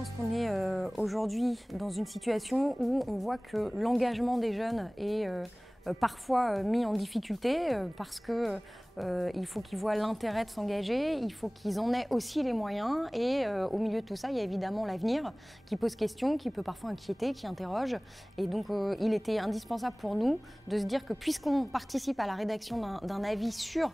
pense qu'on est euh, aujourd'hui dans une situation où on voit que l'engagement des jeunes est euh, euh, parfois mis en difficulté parce qu'il faut qu'ils voient l'intérêt de s'engager, il faut qu'ils en aient aussi les moyens et au milieu de tout ça, il y a évidemment l'avenir qui pose question, qui peut parfois inquiéter, qui interroge. Et donc il était indispensable pour nous de se dire que puisqu'on participe à la rédaction d'un avis sur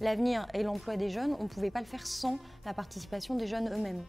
l'avenir et l'emploi des jeunes, on ne pouvait pas le faire sans la participation des jeunes eux-mêmes.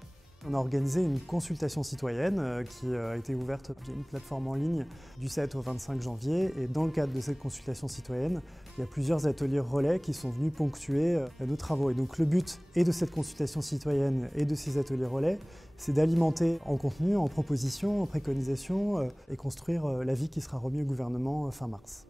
On a organisé une consultation citoyenne euh, qui euh, a été ouverte via une plateforme en ligne du 7 au 25 janvier. Et dans le cadre de cette consultation citoyenne, il y a plusieurs ateliers relais qui sont venus ponctuer euh, nos travaux. Et donc le but et de cette consultation citoyenne et de ces ateliers relais, c'est d'alimenter en contenu, en propositions, en préconisations et construire l'avis qui sera remis au gouvernement fin mars.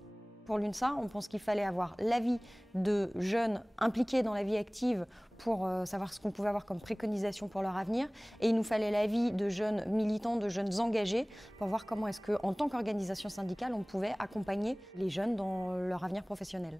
Pour l'UNSA, on pense qu'il fallait avoir l'avis de jeunes impliqués dans la vie active pour euh, savoir ce qu'on pouvait avoir comme préconisation pour leur avenir. Et il nous fallait l'avis de jeunes militants, de jeunes engagés, pour voir comment est-ce qu'en tant qu'organisation syndicale, on pouvait accompagner les jeunes dans leur avenir professionnel.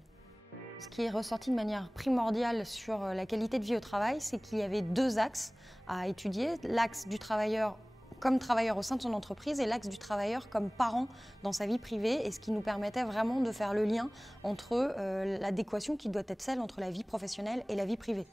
Ce qui est ressorti de manière primordiale sur la qualité de vie au travail, c'est qu'il y avait deux axes à étudier. L'axe du travailleur comme travailleur au sein de son entreprise et l'axe du travailleur comme parent dans sa vie privée et ce qui nous permettait vraiment de faire le lien entre euh, l'adéquation qui doit être celle entre la vie professionnelle et la vie privée.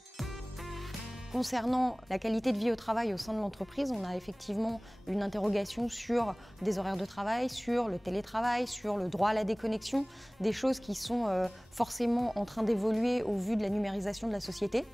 Concernant la qualité de vie au travail au sein de l'entreprise, on a effectivement une interrogation sur des horaires de travail, sur le télétravail, sur le droit à la déconnexion, des choses qui sont euh, forcément en train d'évoluer au vu de la numérisation de la société.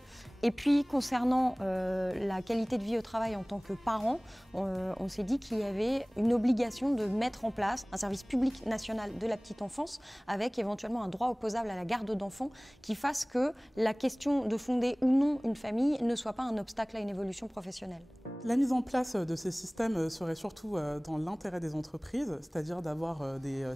Et puis concernant euh, la qualité de vie au travail en tant que parent, euh, on, s'est dit qu'il y avait une obligation de mettre en place un service public national de la petite enfance avec éventuellement un droit opposable à la garde d'enfants qui fasse que la question de fonder ou non une famille ne soit pas un obstacle à une évolution professionnelle. La mise en place de ces systèmes serait surtout euh, dans l'intérêt des entreprises, c'est-à-dire d'avoir euh, des euh,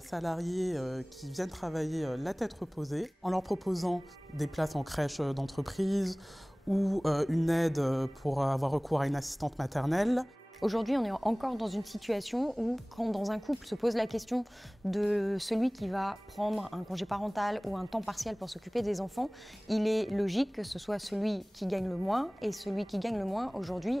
salariés qui viennent travailler la tête reposée en leur proposant des places en crèche d'entreprise ou une aide pour avoir recours à une assistante maternelle. Aujourd'hui, on est encore dans une situation où, quand dans un couple se pose la question de celui qui va prendre un congé parental ou un temps partiel pour s'occuper des enfants, il est logique que ce soit celui qui gagne le moins, et celui qui gagne le moins, aujourd'hui,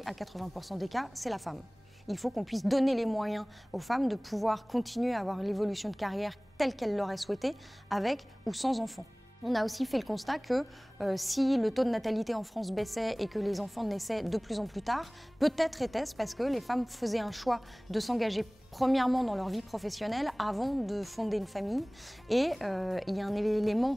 à 80% des cas, c'est la femme. Il faut qu'on puisse donner les moyens aux femmes de pouvoir continuer à avoir l'évolution de carrière telle qu'elles l'auraient souhaité, avec ou sans enfants. On a aussi fait le constat que euh, si le taux de natalité en France baissait et que les enfants naissaient de plus en plus tard, peut-être était-ce parce que les femmes faisaient un choix de s'engager premièrement dans leur vie professionnelle avant de fonder une famille. Et euh, il y a un élément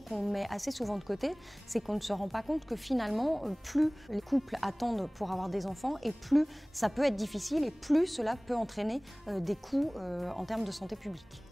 qu'on met assez souvent de côté, c'est qu'on ne se rend pas compte que finalement, euh, plus les couples attendent pour avoir des enfants et plus ça peut être difficile et plus cela peut entraîner des coûts en termes de santé publique.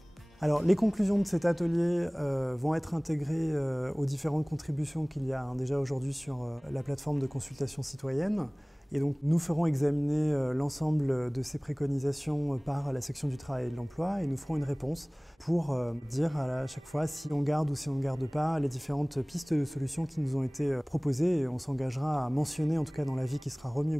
Alors, les conclusions de cet atelier euh, vont être intégrées euh, aux différentes contributions qu'il y a hein, déjà aujourd'hui sur euh, la plateforme de consultation citoyenne. Et nous ferons examiner l'ensemble de ces préconisations par la section du travail et de l'emploi et nous ferons une réponse pour dire à chaque fois si on garde ou si on ne garde pas les différentes pistes de solutions qui nous ont été proposées on s'engagera à mentionner, en tout cas dans l'avis qui sera remis au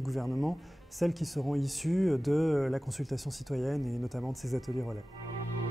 gouvernement, celles qui seront issues de la consultation citoyenne et notamment de ces ateliers relais.